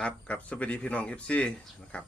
รับกับสวัสดีพี่น้องเอฟซีนะครับ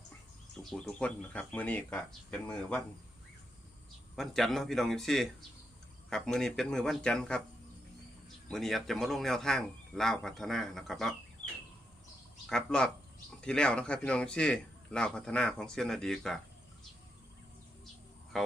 ทุกผู้ทุกคนนะครับมื้อนี้ก็เป็นมือวันวันจันทร์เนาะพี่น้องเอฟซีครับมื้อนี้เป็นมือวันจันทร์ครับมื้อนี้อยากจะมาลงแนวทางเล่าพัฒนานะครับเนาะครับรอบที่แล้วนะครับ พี่น้องเอฟซีเล่าพัฒนาของเซียนนาดีก็เขา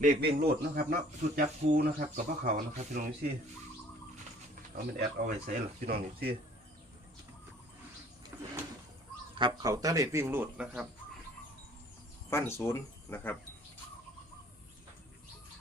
เลขวิ่งรูดนะครับเนาะชุดจับคูนะครับกับพวกเขานะครับพี่น้องเอฟซีเอาเป็นแอดเอาไว้ใส่หรอพี่น้องเอฟซี ครับเขาตะเลดวิ่งรูดนะครับ ฟันศูนย์นะครับ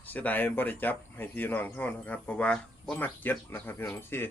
เสียดายบ่ได้จับให้พี่น้องเข้านะครับ เพราะว่าบ่มักเจ็ดนะครับพี่น้องที่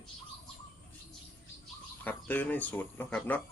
ครับตื้อในสูตรนะครับเนาะ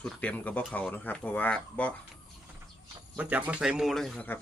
สูตรเต็มกับบ่เขานะครับ เพราะว่าบ่บ่จับมาใส่มูเลยนะครับ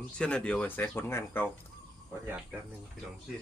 ผมเชื่อนะเดียวไว้ใส่ผลงานเก่าขออนุญาตแป๊บนึงพี่น้องที่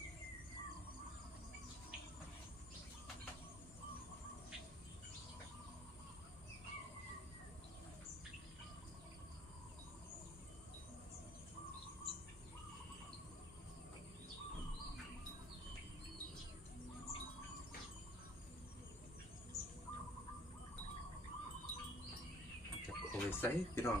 ใส่พี่น้อง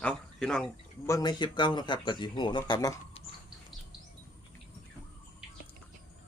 เอาพี่น้องเบิ้องในคลิปเก่านะครับก็สิหูนะครับเนาะ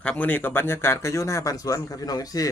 ครับมื้อนี้ก็บบรรยากาศก็อยู่หน้าบ้านสวนครับพี่น้องเอฟซี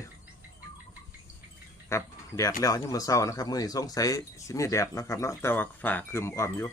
ครับแดดแล้วยังมื้อเช้านะครับมื้อนี้สงสัยสิมีแดดนะครับเนาะแต่ว่าฝ่าครึมอ่อมอยู่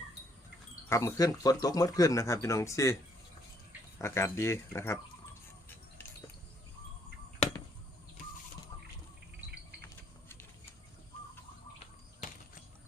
ครับมื้อขึ้นฝนตกหมดขึ้นนะครับพี่น้องเอฟซีอากาศดีนะครับ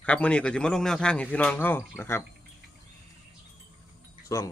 ครับมื้อนี้ก็จะมาลงแนวทางให้พี่น้องเฮานะครับช่วง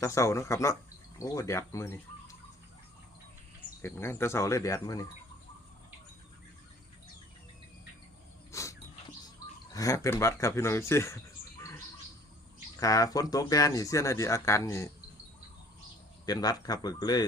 ตะเสาเนาะครับเนาะโอ้แดดมื้อนี้เห็นงานตะเสาเลยแดดมื้อนี้เป็นวัดครับพี่น้องสิขาฝนตกแดดนี่เสี้ยนอดีอาการนี่เป็นวัดครับก็เลย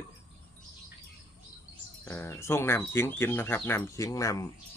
เอ่อส่งน้ำคิงกินนะครับน้ำคิงน้ำ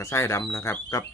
กระไส้ดำนะครับ กับ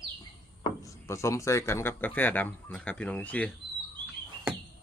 ผสมใส่กันกับกาแฟดำนะครับ พี่น้องพี่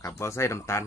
กับว่าใส่น้ำตาล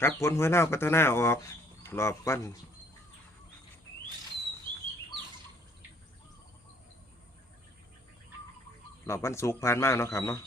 ครับผลหัวเน่าพัฒนาออกรอบวันรอบวันสุกร์ผ่านมากนาะครับเนาะ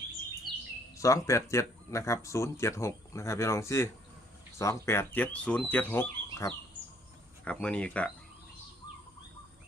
สองแปดเจ็ดนะครับศูนย์เจ็ดหกนะครับพี่น้องพี่สองแปดเจ็ดศูนย์เจ็ดหกครับ ครับเมื่อนี้ก็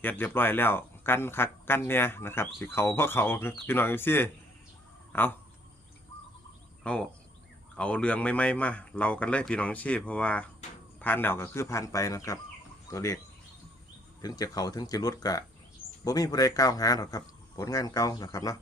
เฮ็ดเรียบร้อยแล้ว กันคักกันเนี่ยนะครับสิเขาเพราะเขาพี่น้องยูซี่เอาเอาเอาเรื่องไม่ไม่มาเรากันเลยพี่น้องยูซี่เพราะว่าผ่านแล้วก็คือผ่านไปนะครับ ตัวเลขถึงจะเขาถึงจะรุดก็บ่มีผู้ใดก้าวหาหรอกครับ ผลงานเก่านะครับเนาะ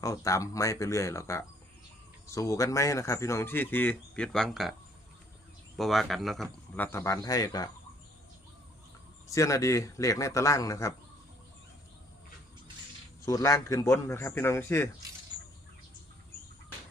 เอาตามไม่ไปเรื่อยแล้วก็สู้กันไหมนะครับ พี่น้องอยู่ซี่ที่ผิดวังกะบ่ว่ากันนะครับ รัฐบาลไทยก็ เสี้ยนอดีเหลขในตารางนะครับ สูตรล่างขึ้นบนนะครับ พี่น้องพี่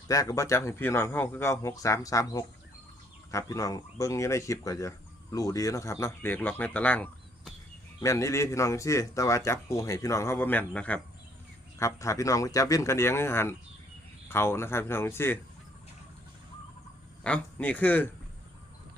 แต่ก็บ่จับให้พี่น้องเข้าคือก็หกสามสามหกครับพี่น้องเบิ้งอยู่ในคลิปก็จะรู้ดีนะครับเนาะเหลขล็อกในตารางแม่นนี่ลีพี่น้องพี่แต่ว่าจับคู่ให้พี่น้องเข้าว่าแม่นนะครับ ครับถ้าพี่น้องจับวิ่นกันเองหันเขานะครับพี่น้องพี่เอานี่คือ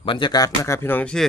บรรยากาศนะครับพี่น้องพี่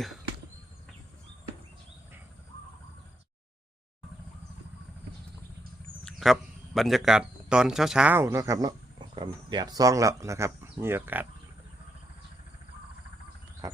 ครั บบรรยากาศตอนเช้าๆเนาะครับเนาะครับแดดซ่องแล้วนะครับนี่อากาศครับ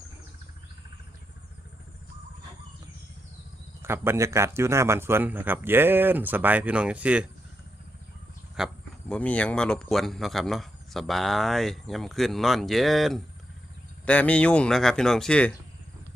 ครับบรรยากาศอยู่หน้าบ้านสวนนะครับ เย็นสบายพี่น้องที่ครับบ่มีหยังมารบกวนเนาะครับเนาะสบายย่ำขึ้นนอนเย็น แต่มียุงนะครับ พี่น้องที่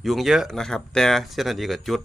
ยุงเยอะนะครับ แต่เส้นนาดีกับจุด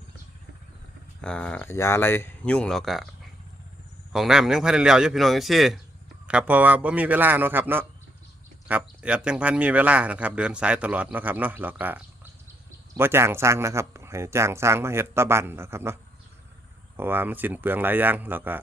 อ่ายาอะไรยุ่งแล้วก็ ห้องน้ำยังพันเลี้ยวอยู่พี่น้องอยู่ซี่ครับเพราะว่าบ่มีเวลาเนาะครับเนาะครับแอดยังพันมีเวลานะครับ เดินสายตลอดเนาะครับเนาะแล้วก็บ่จ้างสร้างนะครับให้จ้างสร้างมาเฮ็ดตะบันนะครับเนาะเพราะว่ามันสินเปลืองหลายอย่างแล้วก็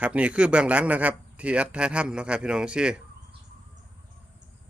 ครับนี่คือเบื้องหลังนะครับ ที่แอดถ่ายทำนะครับ พี่น้องซี่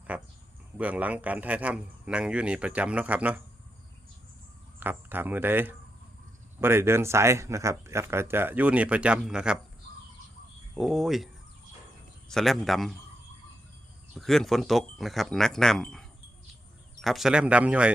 ครับเบื้องหลังการถ่ายทำนั่งอยู่นี่ประจำเนาะครับเนาะครับถามมือใด บ่ได้เดินสายนะครับแอดก็จะอยู่นี่ประจำนะครับ โอ้ยสแลมดำเคลื่อนฝนตกนะครับนักน้ำครับสแลมดำย่อย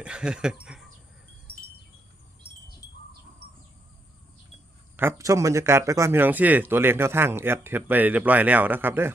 ครับชมบรรยากาศไปก่อนพี่น้องที่ตัวเลขแนวทางแอดเฮ็ดไปเรียบร้อยแล้วนะครับเด้อ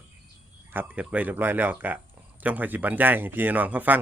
ครับเฮ็ดไปเรียบร้อยแล้วกะจังคอยสิบรรยายให้พี่น้องเขาฟัง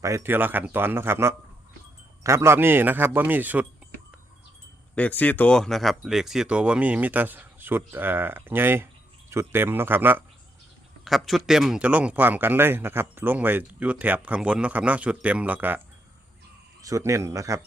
ไปเทือละขั้นตอนนะครับเนาะครับรอบนี้นะครับว่ามีชุด เลขสี่ตัวนะครับเลขสี่ตัวว่ามีมีแต่ชุดอ่อใหญ่ชุดเต็มนะครับเนาะครับชุดเต็มจะลงพร้อมกันเลยนะครับลงไว้ยู่แถบข้างบนนะครับเนาะชุดเต็มแล้วก็ชุดเน้นนะครับ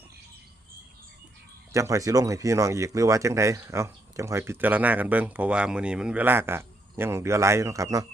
จังข่อยสิลงให้พี่น้องอีกหรือว่าจังใดเอาจังข่อยพิจารณากันเบิ่งเพราะว่ามือนี้มันเวลากะยังเหลือหลนะครับเนาะ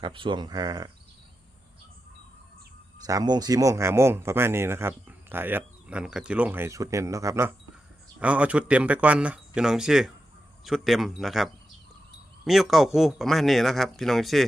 ครับช่วงหาสามโมงสี่โมงห้าโมงประมาณนี้นะครับถ้าแอดนั่นก็จิลงให้ชุดเน้นนะครับเนาะ เอาเอาชุดเต็มไปก่อนนะพี่น้องพี่ชุดเต็มนะครับ มีอยู่เก้าคู่ประมาณนี้นะครับ พี่น้องพี่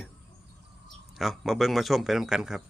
เอามาเบิ้งมาชมไปนํกันครับ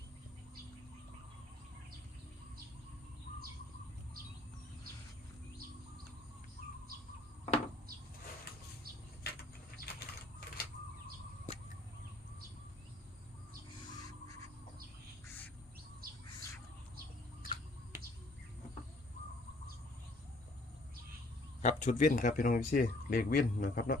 ครับชุดเวียนครับพี่น้องพี่เลขเวียนนะครับเนาะ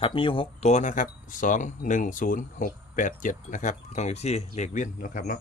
ครับมีอยู่หกตัวนะครับสองหนึ่งศูนย์หกแปดเจ็ดนะครับพี่น้องพี่เลขเวียนนะครับเนาะ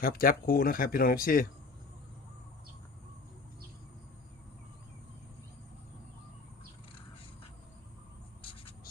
ครับจับคู่นะครับพี่น้องพี่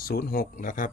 ศูนย์หกนะครับ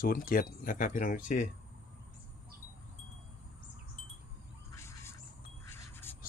ศูนย์เจ็ดนะครับพี่น้องพี่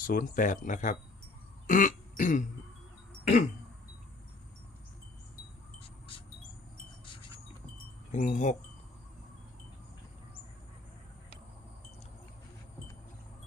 ศูนย์แปดนะครับ หนึ่งหก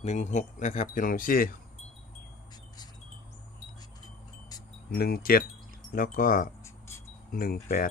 หนึ่งหกนะครับพี่น้องพี่หนึ่งเจ็ดแล้วก็หนึ่งแปด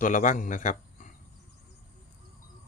ตัวระวังนะครับ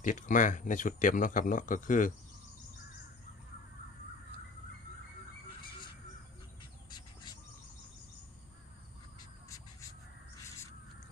ติดมาในชุดเต็มเนาะครับเนาะก็คือ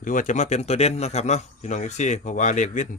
หรือว่าจะมาเป็นตัวเด่นนะครับเนาะพี่น้องเอฟซีเพราะว่าเลขเวียน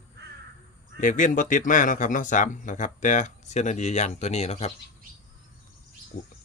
เลขเวียนบ่ติดมาเนาะครับเนาะสามนะครับ แต่เสียนาดียันตัวนี้นะครับ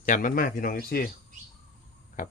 ยันมันมากพี่น้องเอฟซีครับ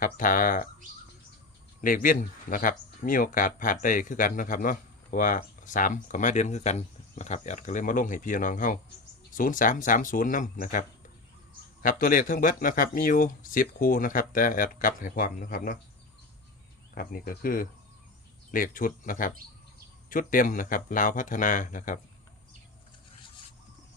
ครับถ้า เลขเวียนนะครับ มีโอกาสผ่านได้คือกันนะครับเนาะเพราะว่าสามกับมาเด่นคือกันนะครับแอดก็เลยมาลงให้พี่น้องเฮาศูนย์สามสามศูนย์นำนะครับครับตัวเลขทั้งเบิดนะครับมีอยู่สิบคูนะครับ แต่แอดกลับให้ความนะครับเนาะครับนี่ก็คือเลขชุดนะครับ ชุดเต็มนะครับลาวพัฒนานะครับ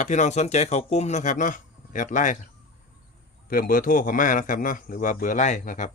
ครับพี่น้องสนใจเขากุ้มนะครับเนาะแอดไลน์เพิ่มเบอร์โทรเข้ามานะครับเนาะหรือว่าเบอร์ไล่นะครับ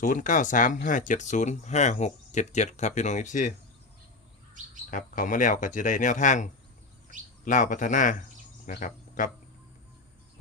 ศูนย์เก้าสามห้าเจ็ดศูนย์ห้าหกเจ็ดเจ็ดครับพี่น้องอิฟซี่ครับเขามาแล้วก็จะได้แนวทางเล่าพัฒนานะครับกับ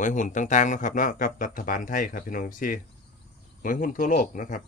วยหุ่นต่างๆนะครับเนาะกับรัฐบาลไทยครับพี่น้องอิฟซี่หวยหุ้นทั่วโลกนะครับ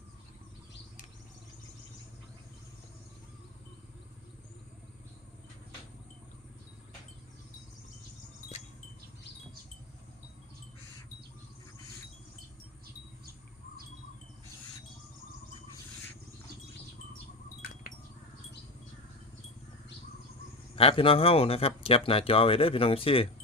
ครับพี่น้องเฮ้านะครับแคปหน้าจอไว้ด้วยพี่น้องอิฟซี่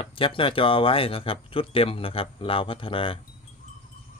ครับแคปหน้าจอเอาไว้นะครับ ชุดเต็มนะครับลาวพัฒนา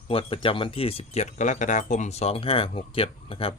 งวดประจำวันที่ 17 กรกฎาคม 2567 นะครับ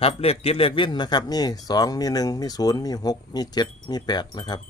ครับเลขติดเลขวิ่นนะครับ มี 2 มี 1 มี 0 มี 6 มี 7 มี 8 นะครับ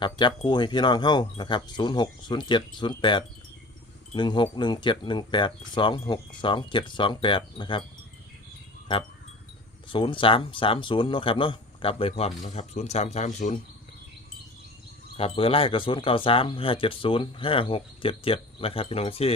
ครับจับคู่ให้พี่น้องเฮ้านะครับ 06 07 08 16 17 18 26 27 28 นะครับ ครับ 0330 เนาะครับเนาะกลับไปพร้อมนะครับ 0330 ครับเบอร์ไล่กับ093 570 5677นย์ห้าหกเจ็ดเจ็ดนะครับพี่น้องที่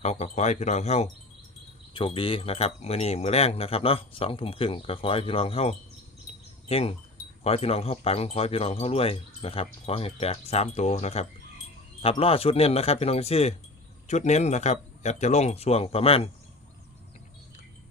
เอากับขอให้พี่น้องเฮาโชคดีนะครับมือนี้มือแรงนะครับเนาะสองทุ่มครึ่งก็ขอให้พี่น้องเฮาเฮงขอให้พี่น้องเฮาปังขอให้พี่น้องเฮารวยนะครับขอให้แตกสามตัวนะครับครับล่อชุดเน้นนะครับพี่น้องที่ชุดเน้นนะครับอยากจะลงช่วงประมาณ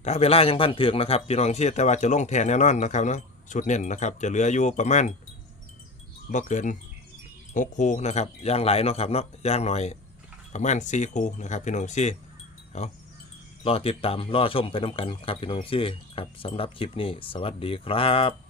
กาเวลายังพันเถือกนะครับพี่น้องที่แต่ว่าจะลงแทนแน่นอนนะครับเนาะชุดเน้นนะครับ จะเหลืออยู่ประมาณบ่เกิน หกคูนะครับย่างไหลเนาะครับเนาะย่างหน่อยประมาณสี่คูนะครับพี่น้องซี่เอารอติดตามรอชมไปน้ำกันครับพี่น้องซี่ครับสำหรับคลิปนี้ สวัสดีครับ